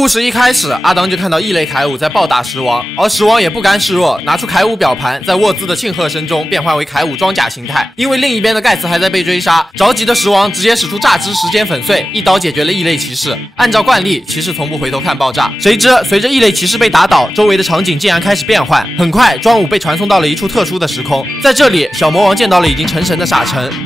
故事一开始，阿当就看到异类凯武在暴打石王，而石王也不甘示弱，拿出凯武表盘，在沃兹的庆贺声中变换为凯武装甲形态。因为另一边的盖茨还在被追杀，着急的石王直接使出榨汁时间粉碎，一刀解决了异类骑士。按照惯例，骑士从不回头看爆炸，谁知随着异类骑士被打倒，周围的场景竟然开始变换。很快，庄武被传送到了一处特殊的时空，在这里，小魔王见到了已经成神的傻橙，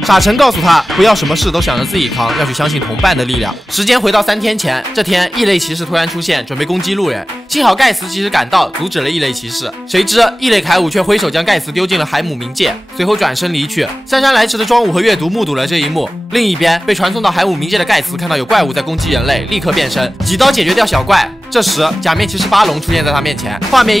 傻橙告诉他不要什么事都想着自己扛，要去相信同伴的力量。时间回到三天前，这天异类骑士突然出现，准备攻击路人。幸好盖茨及时赶到，阻止了异类骑士。谁知异类凯武却挥手将盖茨丢进了海姆冥界，随后转身离去。姗姗来迟的庄武和阅读目睹了这一幕。另一边，被传送到海姆冥界的盖茨看到有怪物在攻击人类，立刻变身，几刀解决掉小怪。这时，假面骑士巴龙出现在他面前，画面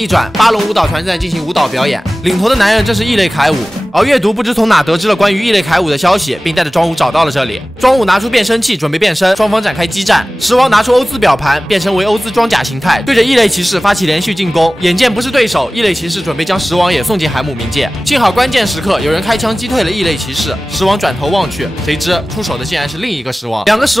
一转，巴龙舞蹈团正在进行舞蹈表演，领头的男人正是异类凯武。而阅读不知从哪得知了关于异类铠武的消息，并带着庄武找到了这里。庄武拿出变身器，准备变身，双方展开激战。石王拿出欧兹表盘，变身为欧兹装甲形态，对着异类骑士发起连续进攻。眼见不是对手，异类骑士准备将石王也送进海姆冥界。幸好关键时刻有人开枪击退了异类骑士。石王转头望去，谁知出手的竟然是另一个石王。两个石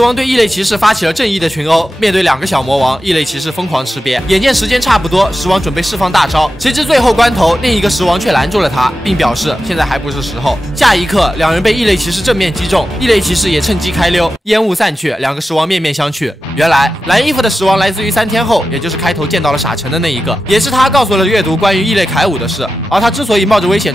王对异类骑士发起了正义的群殴。面对两个小魔王，异类骑士疯狂吃瘪。眼见时间差不多，石王准备释放大招，谁知最后关头，另一个石王却拦住了他，并表示现在还不是时候。下一刻，两人被异类骑士正面击中，异类骑士也趁机开溜，烟雾散去，两个石王面面相觑。原来蓝衣服的石王来自于三天后，也就是开头见到了傻成的那一个，也是他告诉了阅读关于异类铠武的事。而他之所以冒着危险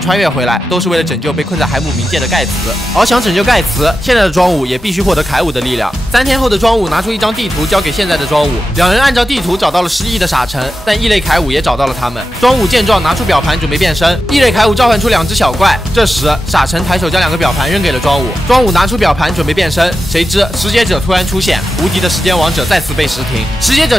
穿越回来，都是为了拯救被困在海姆冥界的盖茨。而想拯救盖茨，现在的庄武也必须获得铠武的力量。三天后的庄武拿出一张地图交给现在的庄武，两人按照地图找到了失忆的傻成，但异类铠武也找到了他们。庄武见状拿出表盘准备变身，异类铠武召唤出两只小怪。这时傻成抬手将两个表盘扔给了庄武，庄武拿出表盘准备变身，谁知时间者突然出现，无敌的时间王者再次被石停，时间者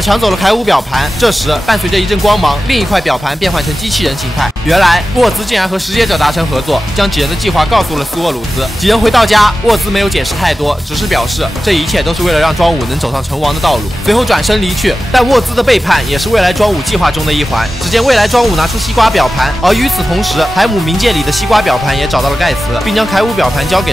抢走了凯武表盘。这时伴随着一阵光芒，另一块表盘变换成机器人形态。原来沃兹竟然和时间者达成合作，将几人的计划告诉了斯沃鲁斯。几人回到家，沃兹没有解释太多，只是表示这一切都是为了让庄武能走上成王的道路。随后转身离去。但沃兹的背叛也是未来庄武计划中的一环。只见未来庄武拿出西瓜表盘，而与此同时，海姆冥界里的西瓜表盘也找到了盖茨，并将凯武表盘交给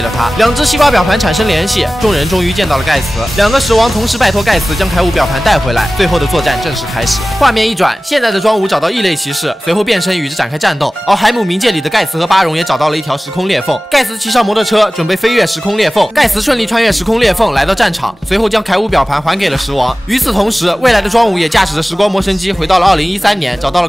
了他。两只西瓜表盘产生联系，众人终于见到了盖茨。两个石王同时拜托盖茨将凯武表盘带回来。最后的作战正式开始。画面一转，现在的庄武找到异类骑士，随后变身与之展开战斗。而海姆冥界里的盖茨和巴戎也找到了一条时空裂缝。盖茨骑上摩托车，准备飞越时空裂缝。盖茨顺利穿越时空裂缝，来到战场，随后将凯武表盘还给了石王。与此同时，未来的庄武也驾驶着时光魔神机回到了2013年，找到了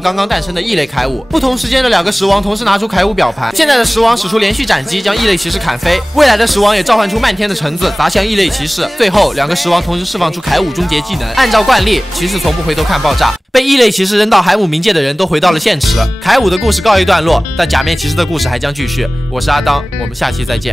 刚刚诞生的异类凯武。不同时间的两个石王同时拿出凯武表盘。现在的石王使出连续斩击，将异类骑士砍飞。未来的石王也召唤出漫天的橙子，砸向异类骑士。最后，两个石王同时释放出铠武终结技能。按照惯例，骑士从不回头看爆炸。被异类骑士扔到海姆冥界的人都回到了现实。铠武的故事告一段落，但假面骑士的故事还将继续。我是阿当，我们下期再见。